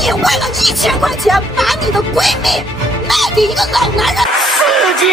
你为了一千块钱把你的闺蜜卖给一个老男人，刺激！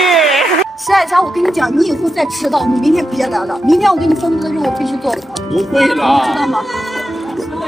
石爱强，我跟你讲，你以后再迟到，你明天别来了。明天我给你分配的任务必须做完，不会知，道吗？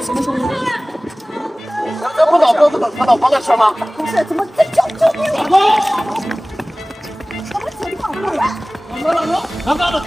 什么时候？这不早不等他老婆的车吗？不是，怎么在叫救命啊？什么情况？老哥，老哥，老哥，老哥，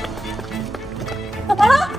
怎么了？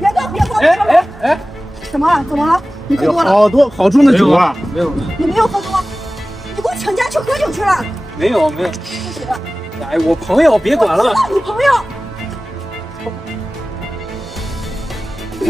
别动，别动！哎哎哎，怎么了？怎么了？你喝多了？好多好重的酒啊！没有你没有喝多？你给我请假去喝酒去了？没有没有，是谁的？哎，我朋友别管了，我知道你朋友。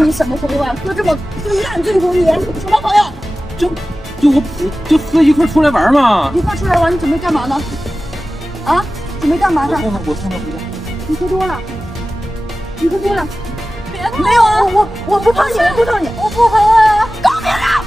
你什么朋友啊？喝这么就烂醉如泥？什么朋友？就就我就喝一块出来玩嘛。一块出来玩，你准备干嘛呢？啊？准备干嘛呢？我送他，我送他回家。你喝多了，你喝多了。别碰没有，我我我不碰你，我不碰你，我不碰啊！高明亮，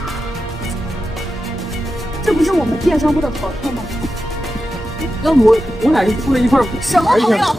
这不是我们电商部的淘汰吗？要不我我俩就出来一块儿什么。朋友？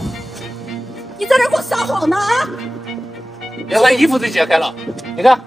你在这给我撒谎呢啊！别把衣服都解开了，你看，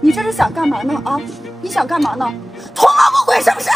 你这是想干嘛呢啊？你想干嘛呢？图谋不轨是不是？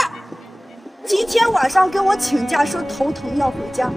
今天晚上跟我请假说头疼要回家，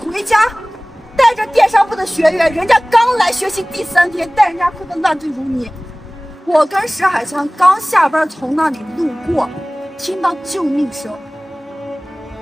回家带着电商部的学员，人家刚来学习第三天，带人家哭得烂醉如泥。我跟石海强刚下班从那里路过，听到救命声，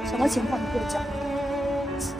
什么情况？你给我讲，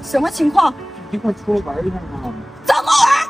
什么情况？一块儿出来玩一下吗。怎么玩？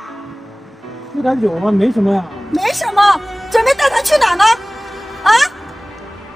喝点酒吗，没什么呀。没什么，准备带他去哪呢？啊？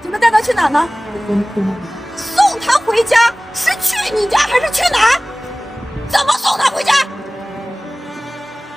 准备带他去哪呢？送他回家是去你家还是去哪儿？怎么送他回家？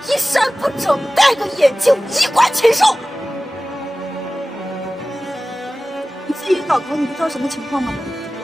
衣衫不整，戴个眼镜，衣冠禽兽。你自己老头，你不知道什么情况吗？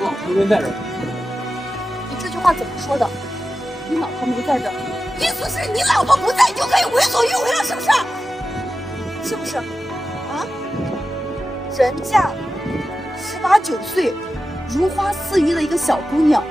老婆没在这儿。你这句话怎么说的？你老婆没在这儿，意思是你老婆不在，你就可以为所欲为了，是不是？是不是？啊？人家十八九岁，如花似玉的一个小姑娘，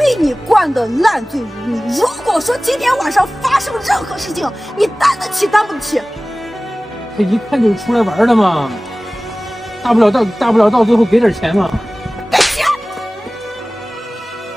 被你灌得烂醉如泥。如果说今天晚上发生任何事情，你担得起担不起？他一看就是出来玩的嘛，大不了到大不了到最后给点钱嘛。给钱！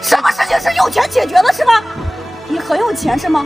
什么事情是用钱解决的，是吗？你很有钱是吗？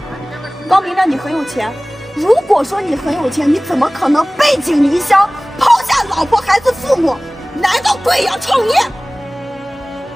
高明亮，你很有钱。如果说你很有钱，你怎么可能背井离乡，抛下老婆、孩子、父母，来到贵阳创业？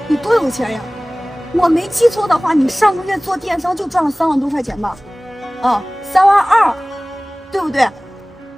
你多有钱呀！我没记错的话，你上个月做电商就赚了三万多块钱吧？啊，三万二，对不对？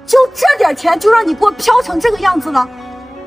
就这点钱就让你给我飘成这个样子了，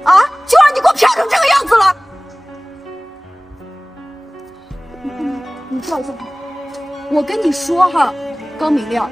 啊？就让你给我飘成这个样子了。你你你坐一下。我跟你说哈，高明亮，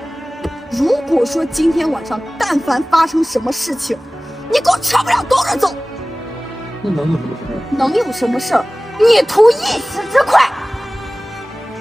如果说今天晚上但凡发生什么事情，你给我吃不了兜着走，那能有什么事？能有什么事儿？你图一时之快。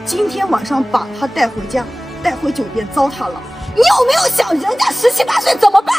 今天晚上把他带回家，带回酒店糟蹋了，你有没有想人家十七八岁怎么办？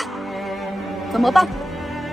怎么办？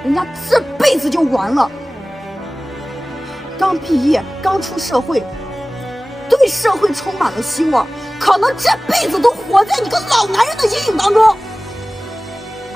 人家这辈子就完了。刚毕业，刚出社会，对社会充满了希望，可能这辈子都活在你个老男人的阴影当中，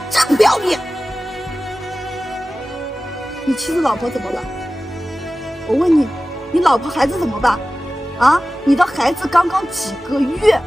真不要脸！你妻子老婆怎么了？我问你，你老婆孩子怎么办？啊，你的孩子刚刚几个月，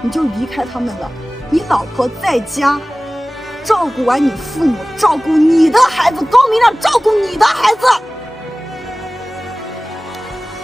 你就离开他们了，你老婆在家照顾完你父母，照顾你的孩子，高明亮照顾你的孩子，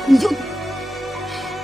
你就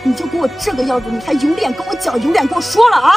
你就给我这个样子，你还有脸跟我讲，有脸跟我说了啊？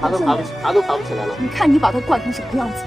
爬都爬不起，爬都爬不起来了。你看你把他惯成什么样子？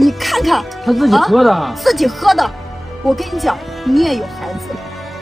你看看他自己喝的，自己喝的。我跟你讲，你也有孩子，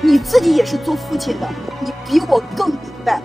你自己也是做父亲的，你比我更明白。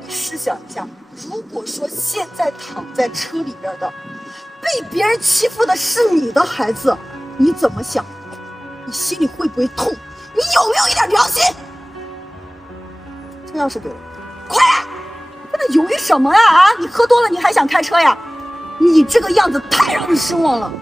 你试想一下，如果说现在躺在车里边的，被别人欺负的是你的孩子，你怎么想？你心里会不会痛？你有没有一点良心？车钥匙给我，快点！在那犹豫什么呀？啊，你喝多了你还想开车呀？你这个样子太让人失望了。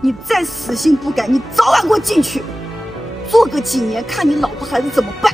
你再死心不改，你早晚给我进去，做个几年，看你老婆孩子怎么办。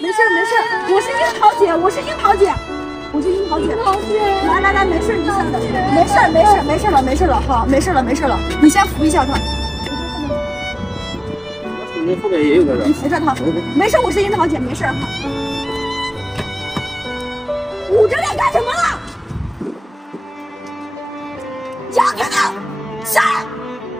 没事，事没事，我是樱桃姐，我是樱桃姐，我是樱桃姐。桃姐，来来来，没事，你下来，没事没事没事了没事了，好，没事了没事了，你先扶一下他，你后面也有个人你。扶着他，没事，我是樱桃姐，没事哈。捂着脸干什么呢？杨婷婷，下来！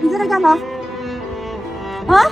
你在这干嘛？啊？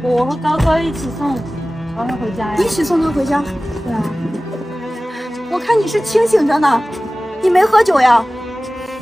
我和高高一起送桃桃回家呀。一起送他回家。对啊，我看你是清醒着呢，你没喝酒呀？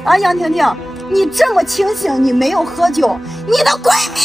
啊，杨婷婷，你这么清醒，你没有喝酒，你的闺蜜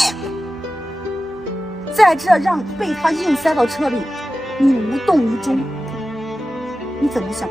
在这让被他硬塞到车里，你无动于衷，你怎么想？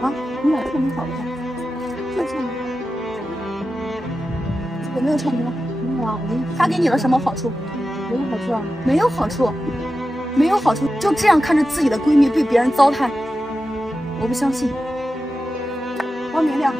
啊，你俩唱没好看，会唱吗？有没有唱歌？没有啊，我他给你了什么好处？没有好处啊。没有好处，没有好处，就这样看着自己的闺蜜被别人糟蹋，我不相信。王明亮，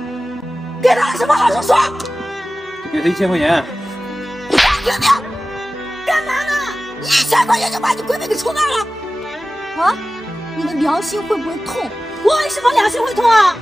给她了什么好处说？给他一千块钱，王明亮，干嘛呢？一千块钱就把你闺蜜给出那儿了？啊？你的良心会不会痛？我为什么良心会痛啊？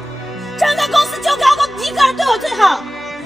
整个公司就高高一个人对我最好，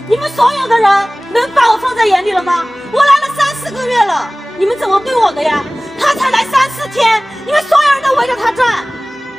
你们所有的人能把我放在眼里了吗？我来了三四个月了，你们怎么对我的呀？他才来三四天，你们所有人都围着他转，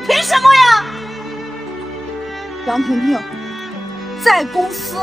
凭什么呀？杨婷婷，在公司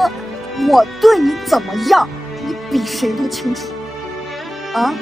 我对你怎么样，你比谁都清楚。啊？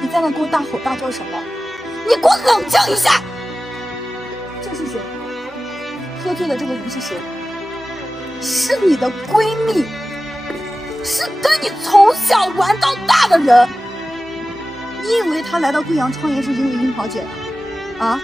你在那给我大吼大叫什么？你给我冷静一下！这是谁？喝醉的这个人是谁？是你的闺蜜，是跟你从小玩到大的人。你以为她来到贵阳创业是因为樱桃姐呀？啊？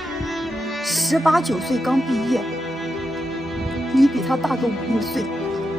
十八九岁刚毕业，你比她大个五六岁，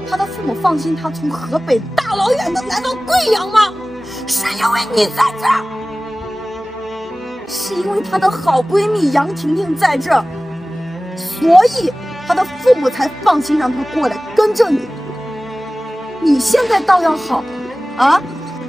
她的父母放心她从河北大老远的来到贵阳吗？是因为你在这儿，是因为她的好闺蜜杨婷婷在这儿，所以她的父母才放心让她过来跟着你。你现在倒要好，啊，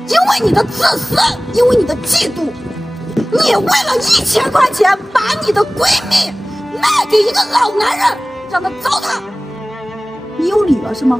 因为你的自私，因为你的嫉妒，你为了一千块钱把你的闺蜜卖给一个老男人，让他糟蹋，你有理了是吗？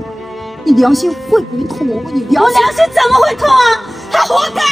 你良心会不会痛？我问你，良心我良心怎么会痛啊？他活该！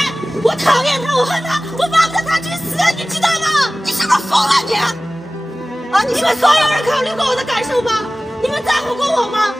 我讨厌他，我恨他，我巴不得他去死，你知道吗？你是不是疯了你？啊，你们所有人考虑过我的感受吗？你们在乎过我吗？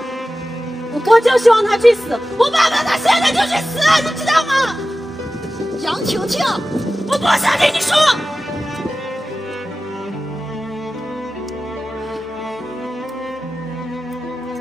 我哥就希望他去死，我爸爸他现在就去死，你知道吗？杨婷婷，我不想听你说。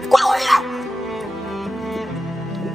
滚回去！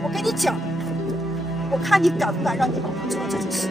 我跟你讲，我看你敢不敢让你老婆知道这件事。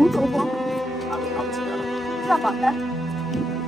能走不？这样吧，来，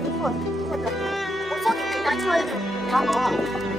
坐坐着，我送你回家去。拿好。啊